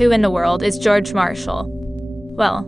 Who in the world is George Marshall? Well,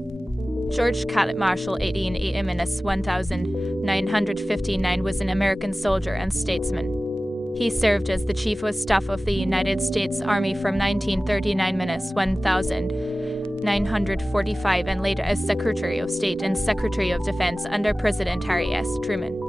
George Catlett Marshall, 18 AMNS 1959, was an American soldier and statesman. He served as the Chief of Staff of the United States Army from 1939 minus 1945 and later as Secretary of State and Secretary of Defense under President Harry S. Truman.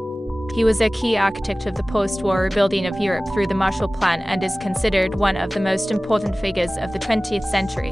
He was a key architect of the post war rebuilding of Europe through the Marshall Plan and is considered one of the most important figures of the 20th century.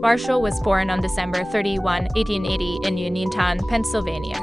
Marshall was born on December 31, 1880, in Uniontown, Pennsylvania.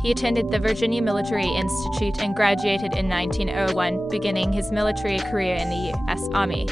He attended the Virginia Military Institute and graduated in 1901, beginning his military career in the U.S. Army.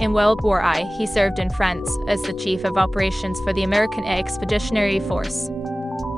In World War I, he served in France as the chief of operations for the American Expeditionary Force.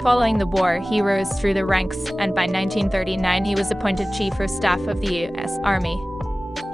Following the war, he rose through the ranks, and by 1939 he was appointed Chief of Staff of the U.S. Army.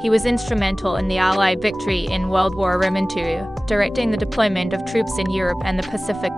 He was instrumental in the Allied victory in World War II, directing the deployment of troops in Europe and the Pacific.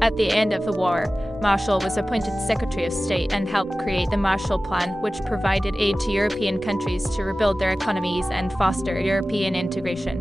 At the end of the war, Marshall was appointed Secretary of State and helped create the Marshall Plan, which provided aid to European countries to rebuild their economies and foster European integration.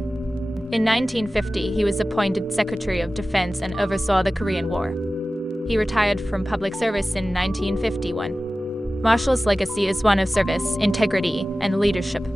In 1950, he was appointed Secretary of Defense and oversaw the Korean War. He retired from public service in 1951. Marshall's legacy is one of service, integrity, and leadership.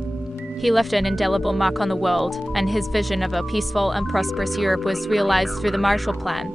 He left an indelible mark on the world, and his vision of a peaceful and prosperous Europe was realized through the Marshall Plan.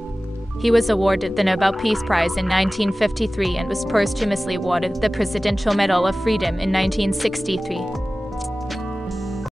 He was awarded the Nobel Peace Prize in 1953 and was posthumously awarded the Presidential Medal of Freedom in 1963.